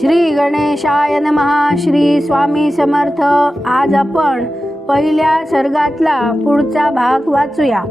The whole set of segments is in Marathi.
श्री गणेशाय नमः. श्री स्वामी समर्थ. आज आपण पहिल्या सर्गातला पुढचा भाग वाचूया.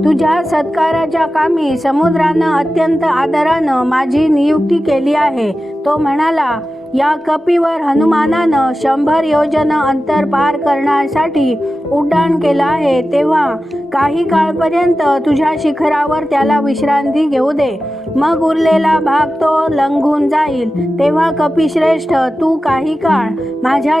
तुझ्या सत्काराच्या कामी समुद्रानं अत्यंत आदरानं माझी नियुक्ती केली आहे. तो म्हणाला या कपीवर हनुमानानं शंभर योजन अंतर पार करण्यासाठी उड्डाण केलं आहे. तेव्हा काही काळपर्यंत तुझ्या शिखरावर त्याला विश्रांती घेऊ दे. मग उरलेला भाग तो लंघून जाईल. तेव्हा कपिश्रेष्ठ तू काही काळ माझ्या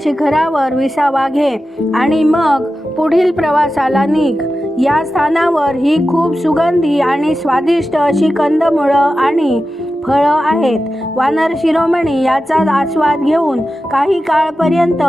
शिखरावर विसावा घे आणि मग पुढील प्रवासाला निघ. या स्थानावर ही खूप सुगंधी आणि स्वादिष्ट अशी कंदमुळं आणि फळं आहेत. वानर शिरोमणी याचा आस्वाद घेऊन काही काळपर्यंत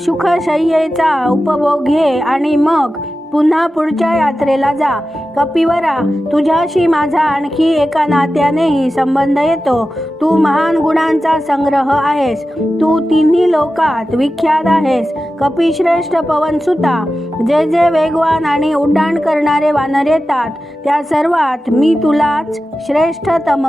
सुखशय्येचा उपभोग घे आणि मग पुन्हा पुढच्या यात्रेला जा. कपिवरा तुझ्याशी माझा आणखी एका नात्यानेही संबंध येतो. तू महान गुणांचा संग्रह आहेस. तू तिन्ही लोकात विख्यात आहेस. कपिश्रेष्ठ पवनसुता जे जे वेगवान आणि उड्डाण करणारे वानर येतात त्या सर्वात मी तुलाच श्रेष्ठतम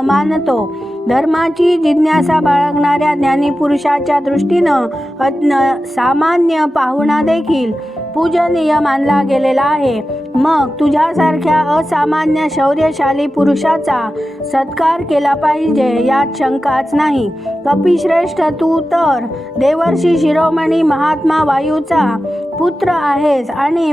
मानतो. धर्माची जिज्ञासा बाळगणाऱ्या ज्ञानीपुरुषाच्या दृष्टीनं अज्ञ सामान्य पाहुणा देखील पूजनीय मानला गेलेला आहे. मग तुझ्यासारख्या असामान्य शौर्यशाली पुरुषाचा सत्कार केला पाहिजे यात शंकाच नाही. कपिश्रेष्ठ तू तर देवर्षी शिरोमणी महात्मा वायूचा पुत्र आहेस आणि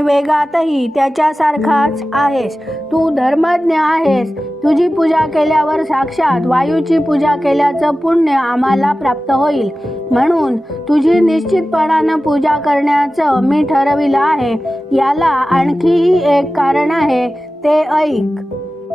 वेगातही त्याच्यासारखाच आहेस. तू धर्मज्ञ आहेस. तुझी पूजा केल्यावर साक्षात वायूची पूजा केल्याचं पुण्य आम्हाला प्राप्त होईल. म्हणून तुझी निश्चितपणानं पूजा करण्याचं मी ठरविलं आहे. याला आणखीही एक कारण आहे. ते ऐक.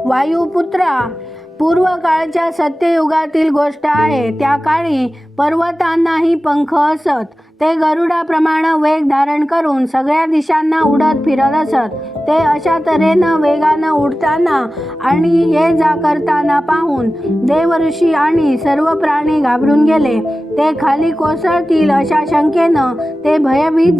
वायुपुत्रा पूर्व काळच्या सत्ययुगातील गोष्ट आहे. त्या काळी पर्वतांनाही पंख असत. ते गरुडाप्रमाणे वेग धारण करून सगळ्या दिशांना उडत फिरत असत. ते अशा तऱ्हेनं वेगानं उडताना आणि ये जा करताना पाहून देवऋषी आणि सर्व प्राणी घाबरून गेले. ते खाली कोसळतील अशा शंकेनं ते भयभीत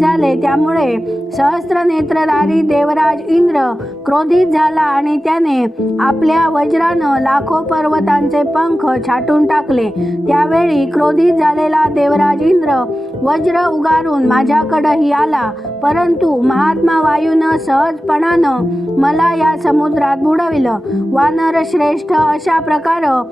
झाले. त्यामुळे सहस्त्र नेत्रधारी देवराज इंद्र क्रोधित झाला आणि त्याने आपल्या वज्रानं लाखो पर्वतांचे पंख छाटून टाकले. त्यावेळी क्रोधित झालेला देवराज इंद्र वज्र उगारून माझ्याकडंही आला परंतु महात्मा वायूनं सहजपणानं मला या समुद्रात बुडविलं. वानर श्रेष्ठ अशा प्रकारं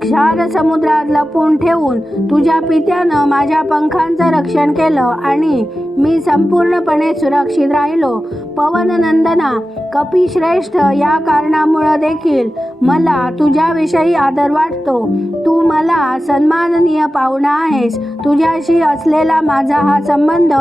क्षार समुद्रात लपून ठेवून तुझ्या पित्यानं माझ्या पंखांचं रक्षण केलं आणि मी संपूर्णपणे सुरक्षित राहिलो. पवन नंदना कपिश्रेष्ठ या कारणामुळं देखील मला तुझ्याविषयी आदर वाटतो. तू मला सन्माननीय पाहुणा आहेस. तुझ्याशी असलेला माझा हा संबंध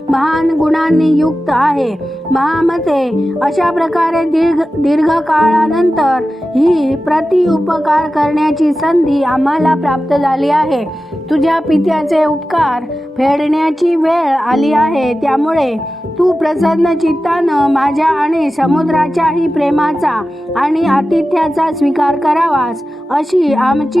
महान गुणांनी युक्त आहे. महामते अशा प्रकारे दीर्घ दीर्घकाळानंतर ही प्रतिउपकार करण्याची संधी आम्हाला प्राप्त झाली आहे. तुझ्या पित्याचे उपकार फेडण्याची वेळ आली आहे. त्यामुळे तू प्रसन्न चित्तानं माझ्या आणि समुद्राच्याही प्रेमाचा आणि आतिथ्याचा स्वीकार करावास अशी आमची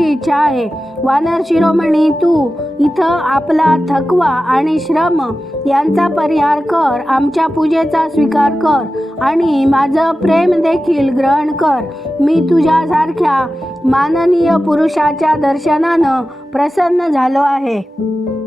इच्छा आहे. वानर शिरोमणी तू इथं आपला थकवा आणि श्रम यांचा परिहार कर आमच्या पूजेचा स्वीकार कर आणि माझं प्रेम देखील ग्रहण कर. मी तुझ्यासारख्या माननीय पुरुषाच्या दर्शनानं प्रसन्न झालो आहे.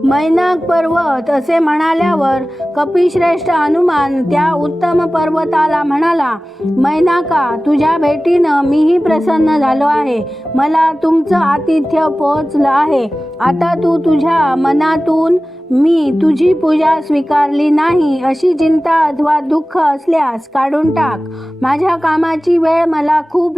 मैनाक पर्वत असे म्हणाल्यावर कपिश्रेष्ठ हनुमान त्या उत्तम पर्वताला म्हणाला मैनाका तुझ्या भेटीनं मीही प्रसन्न झालो आहे. मला तुमचं आतिथ्य पोहोचलं आहे. आता तू तुझ्या मनातून मी तुझी पूजा स्वीकारली नाही अशी चिंता अथवा दुःख असल्यास काढून टाक. माझ्या कामाची वेळ मला खूप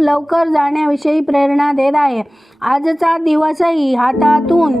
लवकर जाण्याविषयी प्रेरणा देत आहे. आजचा दिवसही हातातून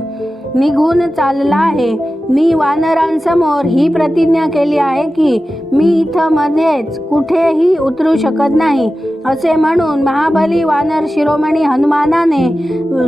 निघून चालला आहे मी वानरांसमोर ही प्रतिज्ञा केली आहे की मी इथं मध्येच कुठेही उतरू शकत नाही असे म्हणून महाबली वानर शिरोमणी हनुमानाने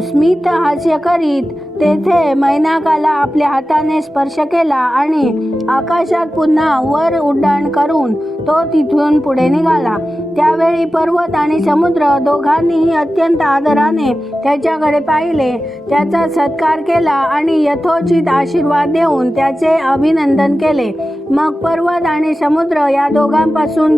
स्मित हास्य करीत तेथे मैनाकाला आपल्या हाताने स्पर्श केला आणि आकाशात पुन्हा वर उड्डाण करून तो तिथून पुढे निघाला. त्यावेळी पर्वत आणि समुद्र दोघांनीही अत्यंत आदराने त्याच्याकडे पाहिले. त्याचा सत्कार केला आणि यथोचित आशीर्वाद देऊन त्याचे अभिनंदन केले. मग पर्वत आणि समुद्र या दोघांपासून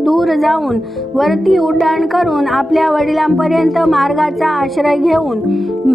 दूर जाऊन वरती उड्डाण करून आपल्या वडिलांपर्यंत मार्गाचा आश्रय घेऊन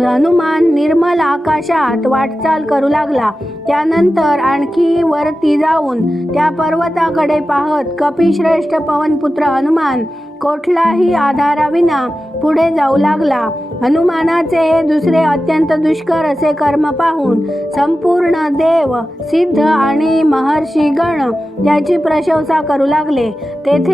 हनुमान निर्मल आकाशात वाटचाल करू लागला. त्यानंतर आणखी वरती जाऊन त्या पर्वताकडे पाहत कपिश्रेष्ठ पवनपुत्र हनुमान कोठलाही आधाराविना पुढे जाऊ लागला. हनुमानाचे हे दुसरे अत्यंत दुष्कर असे कर्म पाहून संपूर्ण देव सिद्ध आणि महर्षी गण त्याची प्रशंसा करू लागले. तेथे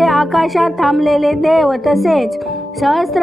आकाशात थांबलेले देव तसेच सहस्त्र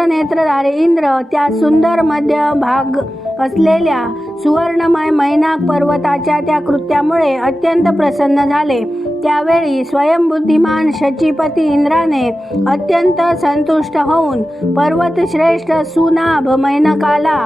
इंद्र त्या सुंदर मध्य भाग असलेल्या सुवर्णमय मैनाक पर्वताच्या त्या कृत्यामुळे अत्यंत प्रसन्न झाले. त्यावेळी स्वयंबुद्धिमान शचीपती इंद्राने अत्यंत संतुष्ट होऊन पर्वतश्रेष्ठ सुनाभ मैनकाला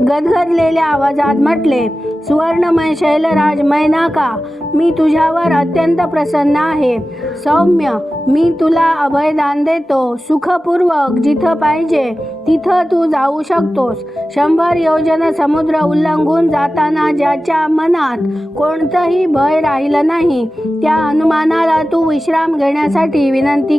गदगदलेल्या आवाजात म्हटले सुवर्णमय शैलराज मैनाका मी तुझ्यावर अत्यंत प्रसन्न आहे. सौम्य मी तुला अभयदान देतो. सुखपूर्वक जिथं पाहिजे तिथं तू जाऊ शकतोस. शंभर योजन समुद्र उल्लंघून जाताना ज्याच्या मनात कोणतंही भय राहिलं नाही त्या हनुमानाला तू विश्राम घेण्यासाठी विनंती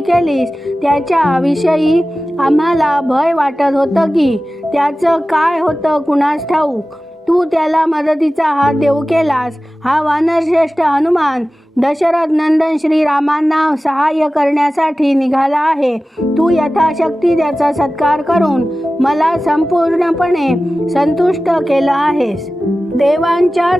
केलीस. त्याच्या विषयी आम्हाला भय वाटत होतं की त्याचं काय होतं कुणास ठाऊक? तू त्याला मदतीचा हात देऊ केलास. हा वानरश्रेष्ठ हनुमान. दशरथ नंदन श्रीरामांना सहाय्य करण्यासाठी निघाला आहे. तू यथाशक्ती त्याचा सत्कार करून मला संपूर्णपणे संतुष्ट केलं आहेस. देवांच्या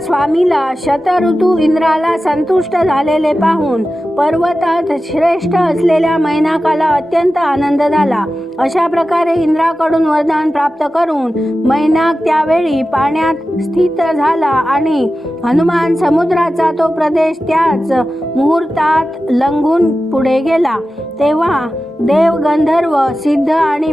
स्वामीला शतऋतू इंद्राला संतुष्ट झालेले पाहून पर्वतात श्रेष्ठ असलेल्या मैनाकाला अत्यंत आनंद झाला. अशा प्रकारे इंद्राकडून वरदान प्राप्त करून मैनाक त्यावेळी पाण्यात स्थित झाला आणि हनुमान समुद्राचा तो प्रदेश त्याच मुहूर्तात लंघून पुढे गेला. तेव्हा देव गंधर्व सिद्ध आणि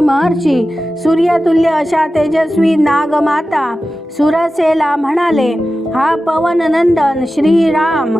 महर्षी सूर्यतुल्य अशा तेजस्वी नागमाता सुरसेला म्हणाले हा पवननंदन श्रीराम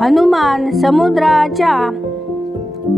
हनुमान समुद्राच्या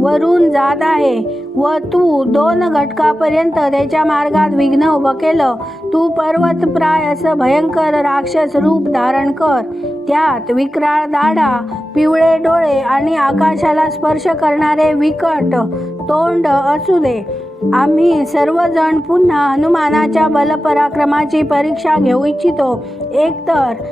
वरून जात आहे. व तू दोन घटकापर्यंत त्याच्या मार्गात विघ्न उभं केलं. तू पर्वतप्राय असं भयंकर राक्षस रूप धारण कर. त्यात विक्राळ दाढा पिवळे डोळे आणि आकाशाला स्पर्श करणारे विकट तोंड असू दे. आम्ही सर्वजण पुन्हा हनुमानाच्या बलपराक्रमाची परीक्षा घेऊ इच्छितो. एकतर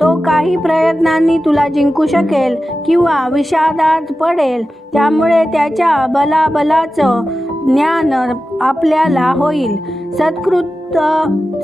तो काही प्रयत्नांनी तुला जिंकू शकेल किंवा विषादात पडेल. त्यामुळे त्याच्या बलाबलाचं ज्ञान आपल्याला होईल. सत्कृत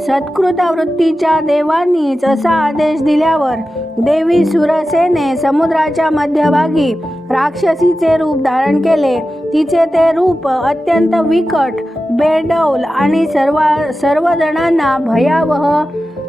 सत्कृत वृत्तीच्या देवांनीच असा आदेश दिल्यावर देवी सुरसेने समुद्राच्या मध्यभागी राक्षसीचे रूप धारण केले. तिचे ते रूप अत्यंत विकट बेडौल आणि सर्व सर्वजणांना भयावह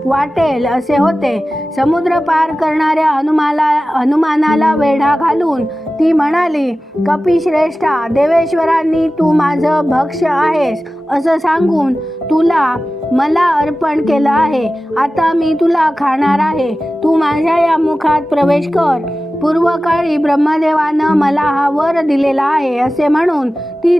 वाटेल असे होते. समुद्र पार करणाऱ्या हनुमाला हनुमानाला वेढा घालून ती म्हणाली कपिश्रेष्ठा देवेश्वरांनी तू माझं भक्ष आहेस असं सांगून तुला मला अर्पण केलं आहे. आता मी तुला खाणार आहे. तू माझ्या या मुखात प्रवेश कर. पूर्वकाळी ब्रह्मदेवानं मला हा वर दिलेला आहे असे म्हणून ती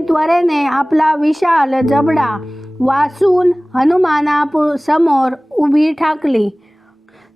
त्वरेने आपला विशाल जबडा वासून हनुमाना समोर उभी ठाकली.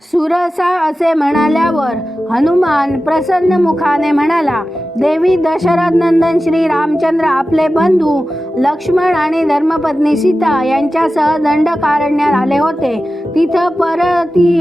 सुरसा असे म्हणाल्यावर हनुमान प्रसन्न मुखाने म्हणाला देवी दशरथ नंदन श्री रामचंद्र आपले बंधू लक्ष्मण आणि धर्मपत्नी सीता यांच्यासह दंडकारण्यात आले होते. तिथं परती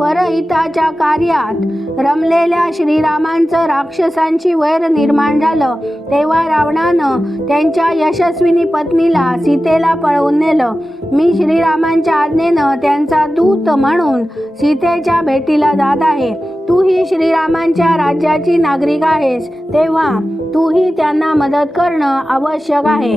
परहिताच्या कार्यात रमलेल्या श्रीरामांचं राक्षसांची वैर निर्माण झालं. तेव्हा रावणानं त्यांच्या यशस्विनी पत्नीला सीतेला पळवून नेलं. मी श्रीरामांच्या आज्ञेनं त्यांचा दूत म्हणून सीतेच्या भेटीला जात आहे. तूही श्रीरामांच्या राज्याची नागरिक आहेस तेव्हा तूही त्यांना मदत करणं आवश्यक आहे.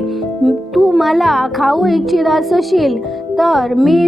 तू मला खाऊ इच्छित असशील तर मी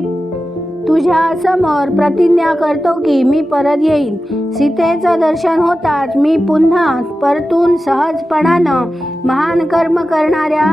तुझ्या समोर प्रतिज्ञा करतो की मी परत येईन. सीतेचं दर्शन होताच मी पुन्हा परतून सहजपणानं महान कर्म करणाऱ्या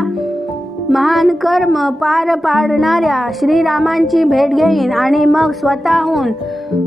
महान कर्म पार पाडणाऱ्या श्रीरामांची भेट घेईन आणि मग स्वतःहून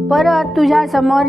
परत तुझ्या समोर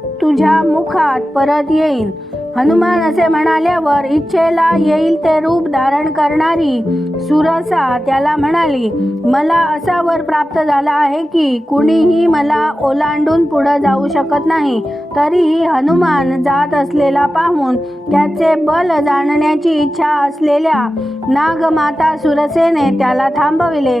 तुझ्या मुखात परत येईन. हनुमान असे म्हणाल्यावर इच्छेला येईल ते रूप धारण करणारी सुरसा त्याला म्हणाली मला असा वर प्राप्त झाला आहे की कुणीही मला ओलांडून पुढे जाऊ शकत नाही. तरीही हनुमान जात असलेला पाहून त्याचे बल जाणण्याची इच्छा असलेल्या नागमाता सुरसेने त्याला थांबविले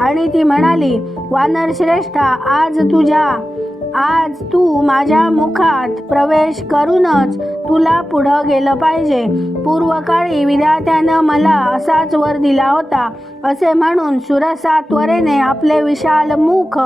आणि ती म्हणाली वानर श्रेष्ठा आज तुझ्या आज तू माझ्या मुखात प्रवेश करूनच तुला पुढं गेलं पाहिजे. पूर्वकाळी विधात्यानं मला असाच वर दिला होता. असे म्हणून सुरसा त्वरेने आपले विशाल मुख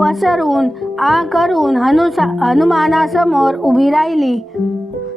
पसरून आ करून हनुसा हनुमानासमोर उभी राहिली.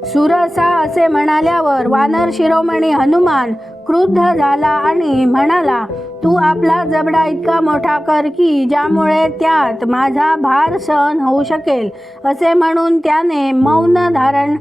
सुरसा असे म्हणाल्यावर वानर शिरोमणी हनुमान क्रुद्ध झाला आणि म्हणाला तू आपला जबडा इतका मोठा कर की ज्यामुळे त्यात माझा भार सहन होऊ शकेल असे म्हणून त्याने मौन धारण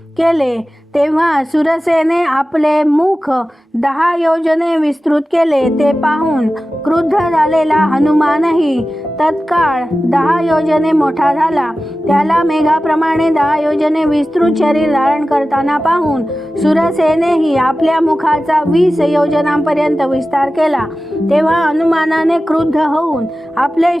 केले तेव्हा सुरसेने आपले मुख दहा योजने विस्तृत केले. ते पाहून क्रुद्ध झालेला हनुमानही तत्काळ दहा योजने मोठा झाला. त्याला मेघाप्रमाणे दहा योजने विस्तृत शरीर धारण करताना पाहून सुरसेनेही आपल्या मुखाचा वीस योजनांपर्यंत विस्तार केला. तेव्हा हनुमानाने क्रुद्ध होऊन आपले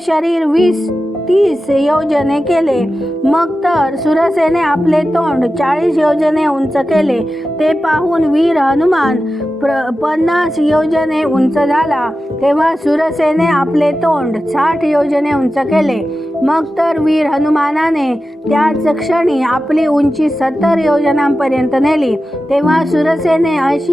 शरीर वीस तीस योजने केले. मग तर सुरसेने आपले तोंड चाळीस योजने उंच केले. ते पाहून वीर हनुमान प्र पन्नास योजने उंच झाला. तेव्हा सुरसेने आपले तोंड साठ योजने उंच केले. मग तर वीर हनुमानाने त्याच क्षणी आपली उंची सत्तर योजनांपर्यंत नेली. तेव्हा सुरसेने ऐंशी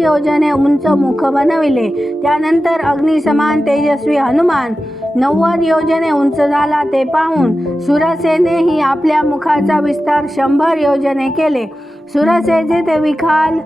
योजने उंच मुख बनविले. त्यानंतर अग्निसमान तेजस्वी हनुमान नव्वद योजने उंच झाला. ते पा पाहून सुरसेनेही आपल्या मुखाचा विस्तार शंभर योजने केले. सुरसेचे ते विखाल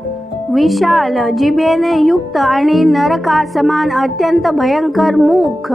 विशाल जिभेने युक्त आणि नरका समान अत्यंत भयंकर मुख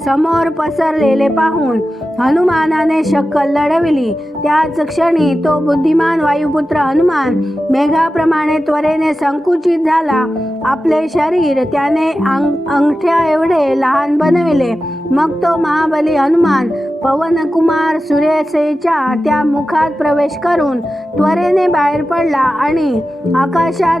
समोर पसरलेले पाहून हनुमानाने शक्कल लढविली. त्याच क्षणी तो बुद्धिमान वायुपुत्र हनुमान मेघाप्रमाणे त्वरेने संकुचित झाला. आपले शरीर त्याने अंग अंगठ्या एवढे लहान बनविले. मग तो महाबली हनुमान पवनकुमार सुरेशेच्या त्या मुखात प्रवेश करून त्वरेने बाहेर पडला आणि आकाशात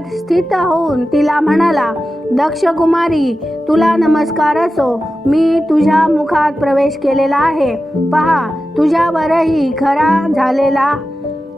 स्थित होऊन तिला म्हणाला दक्ष कुमारी तुला नमस्कार असो. मी तुझ्या मुखात प्रवेश केलेला आहे. पहा तुझ्यावरही खरा झालेला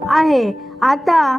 आहे. आता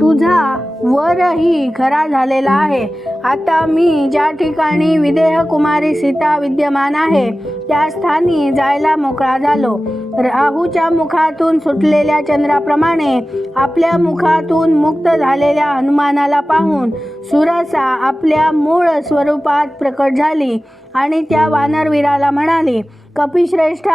तुझा वरही खरा झालेला आहे. आता मी ज्या ठिकाणी विदेह कुमारी सीता विद्यमान आहे त्या स्थानी जायला मोकळा झालो. राहूच्या मुखातून सुटलेल्या चंद्राप्रमाणे आपल्या मुखातून मुक्त झालेल्या हनुमानाला पाहून सुरसा आपल्या मूळ स्वरूपात प्रकट झाली आणि त्या वानरवीराला म्हणाली कपिश्रेष्ठा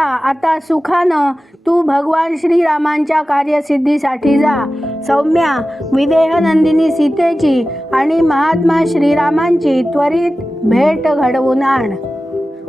आता सुखानं तू भगवान श्रीरामांच्या कार्यसिद्धीसाठी जा. सौम्या विदेहनंदिनी सीतेची आणि महात्मा श्रीरामांची त्वरित भेट घडवून आण.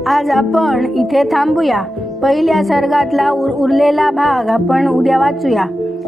आज आपण इथे थांबूया. पहिल्या सर्गातला उर उरलेला भाग आपण उद्या वाचूया.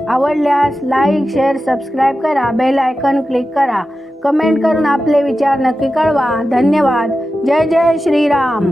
आवडल्यास लाईक शेअर सबस्क्राईब करा. बेल आयकन क्लिक करा. कमेंट करून आपले विचार नक्की कळवा. धन्यवाद. जय जय श्रीराम.